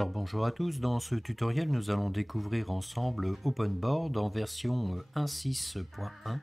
Alors bonjour à tous, dans ce tutoriel nous allons découvrir ensemble OpenBoard en version 1.6.1 euh,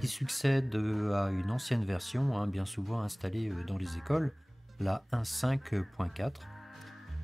qui succède euh, à une ancienne version hein, bien souvent installée euh, dans les écoles, la 1.5.4.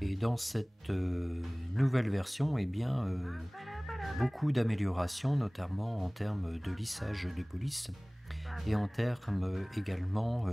Et dans cette nouvelle version, eh bien, beaucoup d'améliorations, notamment en termes de lissage de police et en termes également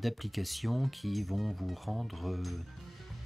d'applications qui vont vous rendre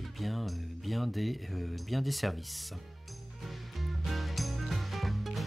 et bien, euh, bien, des, euh, bien des services.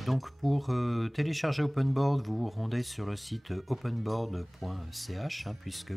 Donc pour euh, télécharger OpenBoard, vous vous rendez sur le site openboard.ch, hein, puisque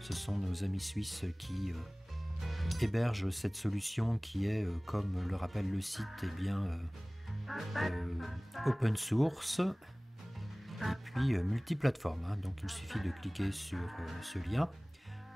ce sont nos amis suisses qui hébergent cette solution qui est, comme le rappelle le site, eh bien, open source et puis multiplateforme. Hein. donc il suffit de cliquer sur ce lien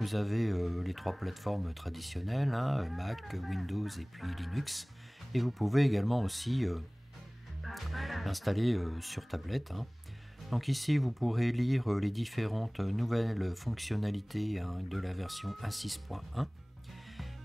vous avez euh, les trois plateformes traditionnelles, hein, Mac, Windows et puis Linux. Et vous pouvez également aussi euh, l'installer euh, sur tablette. Hein. Donc ici, vous pourrez lire les différentes nouvelles fonctionnalités hein, de la version 1.6.1.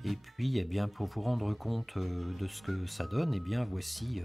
Et puis, eh bien, pour vous rendre compte de ce que ça donne, eh bien, voici,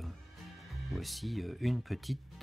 voici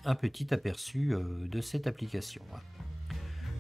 un petit aperçu de cette application.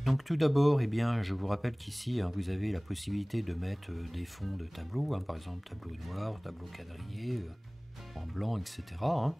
Donc tout d'abord, eh bien, je vous rappelle qu'ici, hein, vous avez la possibilité de mettre euh, des fonds de tableau, hein, par exemple tableau noir, tableau quadrillé, euh, en blanc, etc. Hein.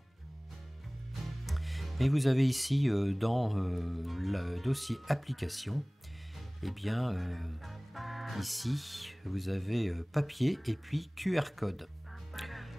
Et vous avez ici, euh, dans le dossier application, eh bien, ici, vous avez papier et puis QR code.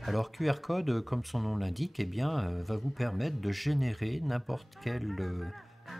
Alors QR code, comme son nom l'indique, eh bien, va vous permettre de générer n'importe quel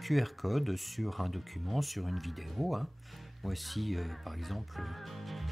QR code sur un document, sur une vidéo. Hein. Voici euh, par exemple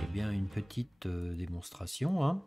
eh bien, une petite euh, démonstration. Hein.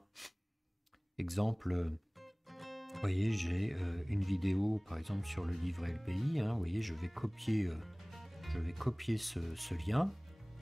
Exemple, vous voyez, j'ai euh, une vidéo par exemple sur le livret LPI. Hein. Voyez, je vais copier, je vais copier ce, lien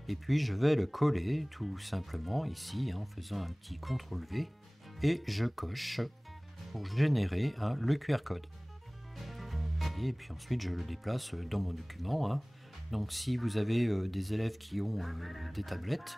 et puis je vais le coller tout simplement ici en faisant un petit CTRL V et je coche pour générer le QR code et puis ensuite je le déplace euh, dans mon document. Hein. Donc si vous avez euh, des élèves qui ont euh, des tablettes,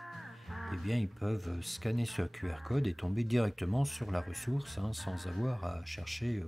eh bien ils peuvent scanner ce QR code et tomber directement sur la ressource hein, sans avoir à chercher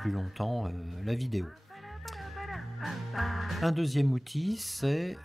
plus longtemps la vidéo. Un deuxième outil, c'est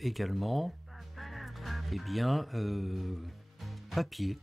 également eh bien, papier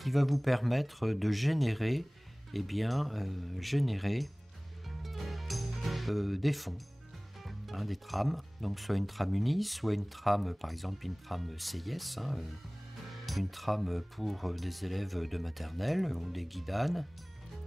qui va vous permettre de générer, eh bien, générer euh, des fonds, hein, des trames, donc soit une trame unie, soit une trame, par exemple une trame CIS, hein, euh, une trame pour des élèves de maternelle ou des guidanes,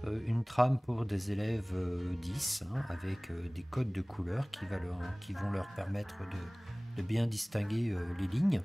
euh, une trame pour des élèves 10 hein, avec des codes de couleurs qui, qui, vont leur permettre de, bien distinguer les lignes.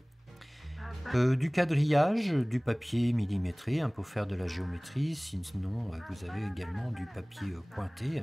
du quadrillage, du papier millimétré pour faire de la géométrie, sinon vous avez également du papier pointé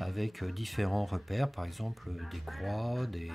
avec euh, différents repères, par exemple euh, des croix, des,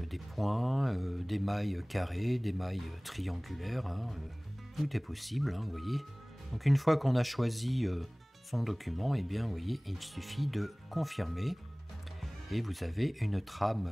euh, points, des mailles carrées, des mailles triangulaires. Hein, tout est possible, hein, vous voyez. Donc une fois qu'on a choisi son document, et eh bien, vous voyez, il suffit de confirmer et vous avez une trame.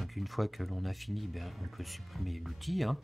Donc une fois que l'on a fini, ben, on peut supprimer l'outil. Hein,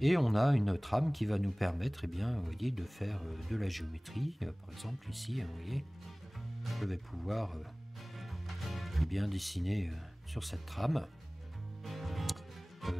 et on a une trame qui va nous permettre et eh bien, vous voyez, de faire de la géométrie. Par exemple ici, vous voyez, je vais pouvoir euh, bien dessiner euh, sur cette trame euh,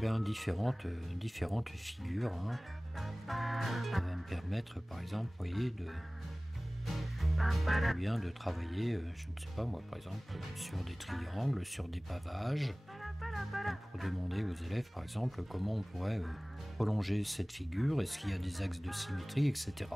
bien différentes, différentes figures. Hein. Ça va me permettre par exemple voyez, de, bien, de travailler, je ne sais pas moi, par exemple, sur des triangles, sur des pavages, pour demander aux élèves, par exemple, comment on pourrait prolonger cette figure, est-ce qu'il y a des axes de symétrie, etc.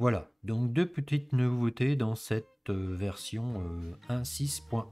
Voilà, donc deux petites nouveautés dans cette euh, version 1.6.1.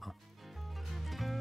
Euh,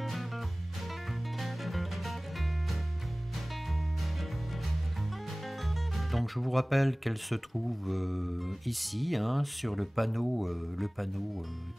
donc je vous rappelle qu'elle se trouve euh, ici, hein, sur le panneau,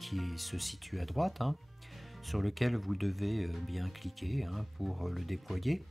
qui se situe à droite, hein, sur lequel vous devez bien cliquer hein, pour le déployer.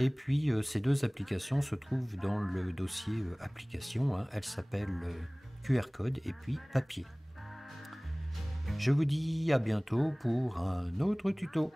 Et puis euh, ces deux applications se trouvent dans le dossier euh, application. Hein. Elles s'appellent euh, QR code et puis papier. Je vous dis à bientôt pour un autre tuto.